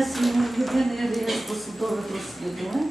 внесення в єдиний реєстр судових розслідувань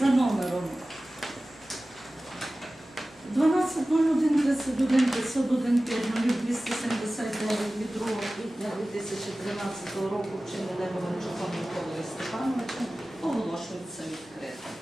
за номером 12.01 31 501 279 від 2 квітня 2013 року вчинене Ворончуком Миколою Степановичем оголошується відкритим.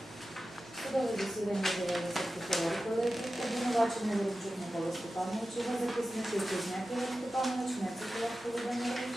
Судове засідання з'явилися прокурор Пилипів, обвинувачений Рубчук Микола Степанович, його захисників Кузняк Степанович, Мецик Олег Володимирович,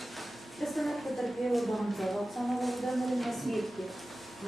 представник потерпілого Донцова Оксана Володимирівна, свідки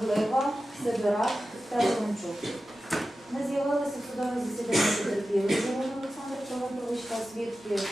Глива, Сидорак та Ромчук. Не з'явилися в судове засідання потерпілих Ігор Олександр Пилипович та свідки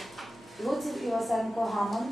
Луців Івасенко, Гаман,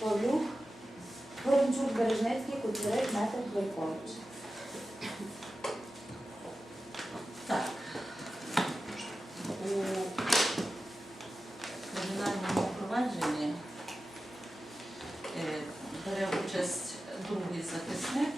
Павлюк, Ворончук, Бережницький, Куцерик, Метрик, Войкович. Так. У кримінальному провадженні захисник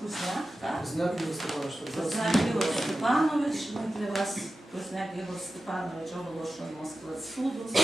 Кузняк, так? Знак Ігор Степанович. Кузняк Ігор Степанович, ми для вас Кузняк Ігор Степанович оголошуємо склад суду,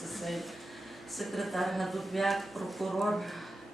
сесей, секретар Гадубяк, прокурор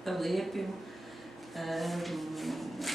Пилипів, ем,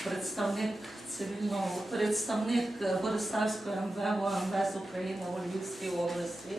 представник цивільного, представник Бориставської МВО МВС України у Львівській області,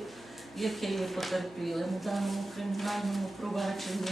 який є потерпілим у даному кримінальному провадженні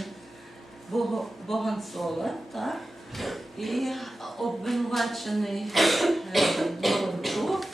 Бого- Боганцова, так? І обвинувачений Борончук,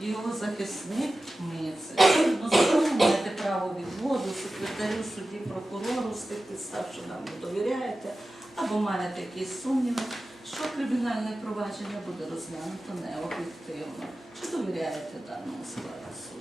його захисник Мицик. Ну, маєте право відводу секретарю судді, прокурору з тих підстав, що нам не довіряєте, або маєте якісь сумніви, що кримінальне провадження буде розглянуто необ'єктивно. Чи довіряєте даному складу суду?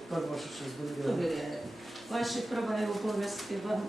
Довіряєте. Ваші права і обов'язки вам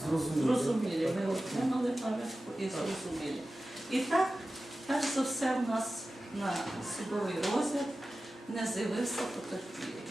Зрозуміло. Зрозумілі, ми отримали пам'ятку і зрозумілі. І так, перш за все, в нас на судовий розгляд не з'явився потерпілий.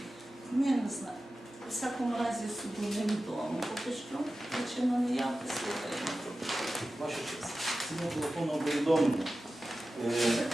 Ми не знаємо. У всякому разі суду невідомо. Поки що причина неявки слухаємо. Ваша честь, сьогодні телефонного повідомлення. Е,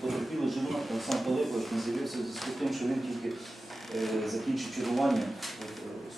Потерпілий Живунок Олександр Пилипович не з'явився в зв'язку з тим, що він тільки закінчив чергування. Е,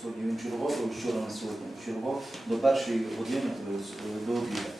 Сьогодні він чергував, вчора на сьогодні чергував до першої години, е, е, до обіду.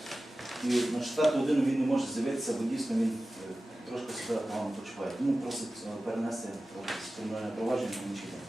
І на четверту годину він не може з'явитися, бо дійсно він е, трошки себе погано почуває. Тому просить е, перенести е, кримінальне провадження на інший день.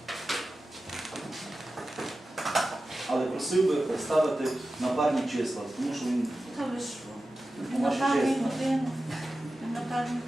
Але просив би представити на парні числа, тому що він Та ви що? На ваша парній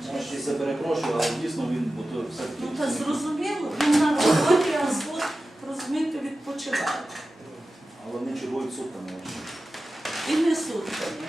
часі? ще перепрошую, але дійсно він бо то Ну та зрозуміло, він на роботі, а суд, розумієте, відпочиває. Але вони чергують сутками. І не сутками.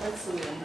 Працюємо.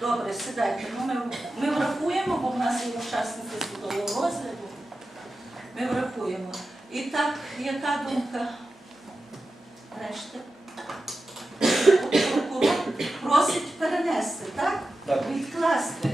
Добре, сідайте. Ну, ми, ми врахуємо, бо в нас є учасники судового розгляду. Ми врахуємо. І так, яка думка решти? Просить перенести, так? Так. Відкласти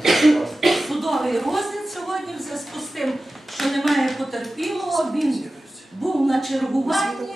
судовий розгляд сьогодні в зв'язку з тим, що немає потерпілого, він був на чергуванні,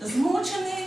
змучений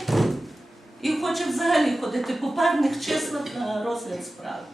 і хоче взагалі ходити по парних числах на розгляд справи.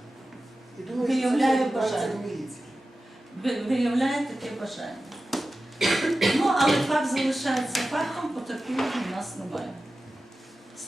Виявляє бажання. Виявляє таке бажання. Ну, але факт залишається фактом, потерпілого у нас немає.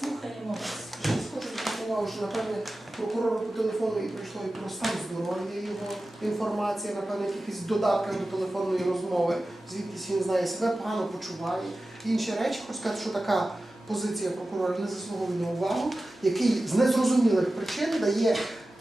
Слухаємо вас. Схоже запропонував, що напевне прокурору по телефону і прийшло і про стан здоров'я його інформація, напевне, якісь додатки до телефонної розмови, звідкись він знає себе, погано почуває. І інші речі, хочу сказати, що така позиція прокурора не заслуговує на увагу, який з незрозумілих причин дає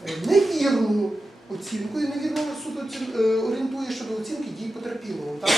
е, невірну оцінку і невірно суд е, орієнтує щодо оцінки дій потерпілого. Там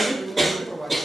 провадження.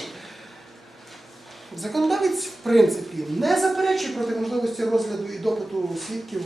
Законодавець, в принципі, не заперечує проти можливості розгляду і допиту свідків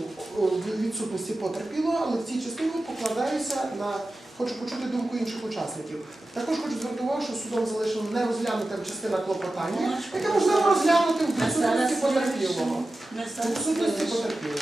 відсутності потерпілого, але в цій частині покладаюся на хочу почути думку інших учасників. Також хочу звернути увагу, що судом залишено не розглянутим частина клопотання, яке можливо розглянути в відсутності потерпілого. В зараз потерпілого.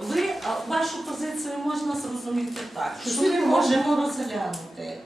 Ви вашу позицію можна зрозуміти так, Що ми ми можемо розглянути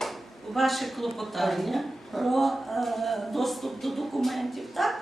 ваші клопотання про е, доступ до документів, так?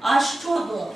А щодо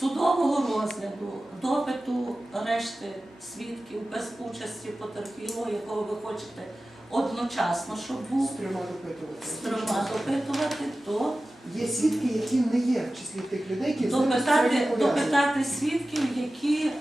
судового розгляду, допиту решти свідків без участі потерпілого, якого ви хочете одночасно, щоб З був трьома допитувати. з трьома допитувати, то Є свідки, які не є в числі тих людей, які з ними Допитати, безпосередньо пов'язані. допитати свідків, які е,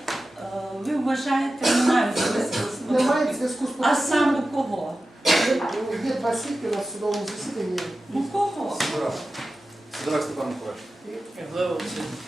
ви вважаєте не мають зв'язку з Не мають зв'язку з А потерпілим. саме кого? Є, є два свідки на судовому засіданні. Ну кого? Сидорак Степан Миколаївич.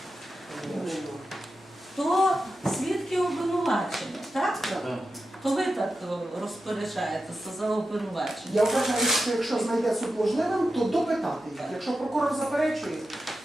То свідки обвинувачення, так? Так. То ви так е, розпоряджаєтеся за обвинувачення. Я вважаю, що якщо знайде суд можливим, то допитати їх. Якщо прокурор заперечує,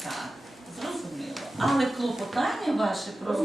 Так, зрозуміло. Але клопотання ваше про,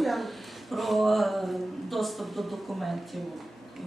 про е, доступ до документів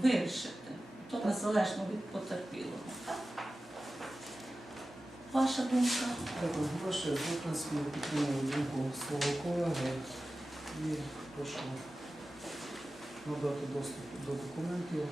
вирішити, то незалежно від потерпілого. Так? Ваша думка? Дякую. Ваше в принципі підтримую думку свого колеги і прошу надати доступ до документів.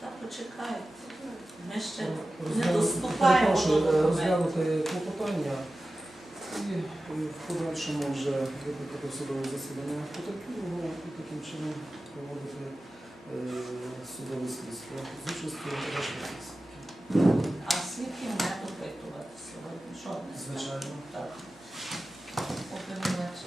Та почекай. Ми ще не доступаємо прошу, до е, документів. розглянути клопотання і в подальшому вже викликати судове засідання потерпілого і таким чином проводити е, судове слідство з участю решти. А свідків не допитувати сьогодні. Звичайно. Так.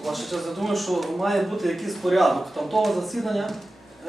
Ваша честь, я думаю, що має бути якийсь порядок. Там того засідання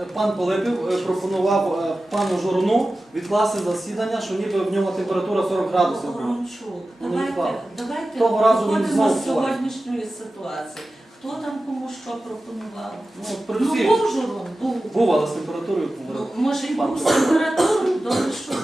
е, пан Полипів е, пропонував е, пану Журуну відкласти засідання, що ніби в ньому температура 40 градусів була. Ворончук, Ну, давайте, відклав. давайте Того разу він виходимо з сьогоднішньої ситуації. Хто там кому що пропонував? Ну, при Ну, всіх був журон, був. був, але з температурою Ну, може і був з температурою, добре, що був.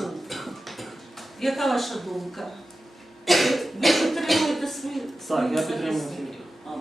Яка ваша думка? Ви підтримуєте свою? Так, я підтримую. сім'ю. От,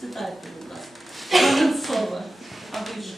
Сідайте, будь ласка. Воронцова, а ви ж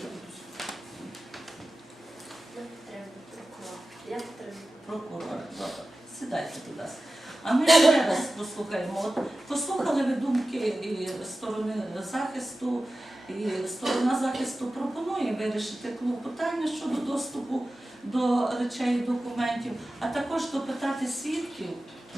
Я підтримую. прокурор. Добре. Сідайте, будь ласка. А ми ще раз послухаємо. От послухали ви думки і сторони захисту, і сторона захисту пропонує вирішити клопотання щодо доступу до речей і документів, а також допитати свідків,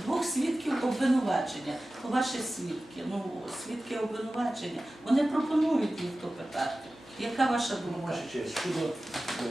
двох свідків обвинувачення. То ваші свідки, ну свідки обвинувачення, вони пропонують їх допитати. Яка ваша Ну, думка? Ваша честь, щодо,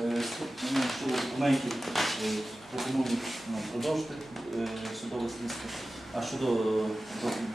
е, ну, документів е, пропоную ну, продовжити е, судове слідство, а щодо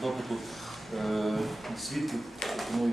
допиту свідків пропоную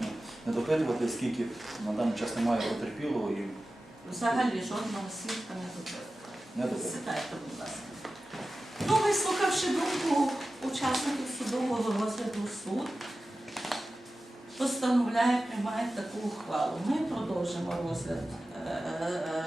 ну, не допитувати, оскільки на даний час немає потерпілого і Взагалі жодного свідка не допитати. не допитувати. Сідайте, будь ласка. Ну, вислухавши думку учасників судового розгляду суд, постановляє, приймає таку ухвалу. Ми продовжимо розгляд е, е,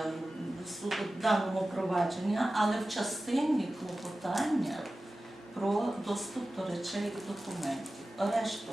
суду даного провадження, але в частині клопотання про доступ до речей і документів. Решту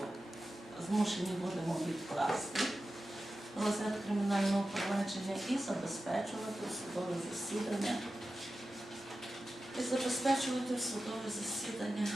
змушені будемо відкласти розгляд кримінального провадження і забезпечувати судове засідання. І забезпечувати судове засідання.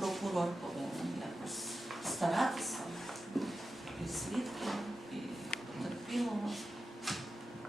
Прокурор повинен якось старатися і свідків, і потерпілого.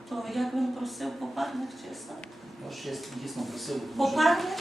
То як він просив попарних чесно? Ваш честь дійсно просив, тому що, Попарних?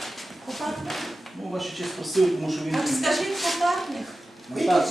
Попарних? ну, ваша честь просив, тому що він Так скажіть попарних. ну, так,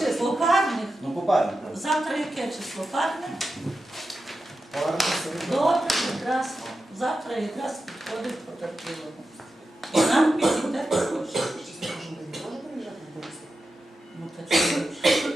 ну попарно, так. Завтра яке число? Парне? Добре, прекрасно. Завтра якраз підходить потерпілому. І нам підійде також. Ну, та чого ж?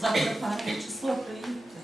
Завтра парне число приїдьте.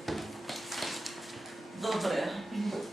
Добре.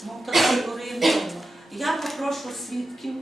Ну, так орієнтовно. Я попрошу свідків.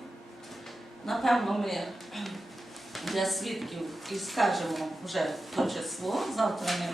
Напевно, ми для свідків і скажемо вже то число. Завтра ми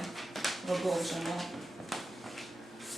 продовжимо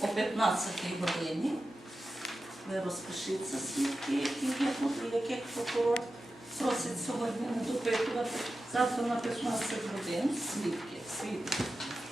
о 15 годині. Ви розпишіться свідки, які є тут, яких прокурор просить сьогодні не допитувати. Завтра на 15 годин свідки, свідки,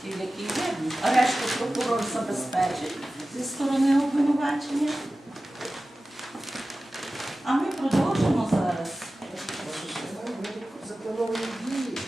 ті, які є, а решту прокурор забезпечить зі сторони обвинувачення. А ми продовжимо зараз. Заплановані дії.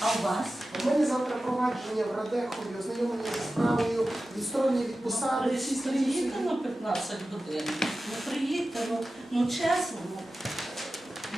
А у вас? У мене завтра провадження в Радехові, ознайомлення з справою, відсторонення від посади. Ви всі приїдьте на 15 годин. Ну приїдьте, ну, ну чесно, ну,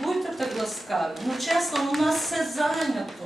будьте так ласкаві. Ну чесно, у нас все зайнято.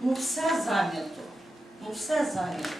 Ну все зайнято. Ну все зайнято.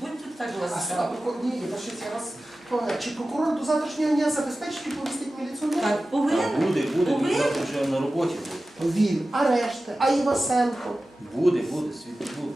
Будьте так А ласкаво. прокурор, ні, я щось я вас пам'ятаю. Чи прокурор до завтрашнього дня забезпечить і повістить міліціонера? Так, повинен. буде, буде, він Повинен. завтра вже на роботі буде. Він, а решта, а Івасенко. Буде, буде, світло буде.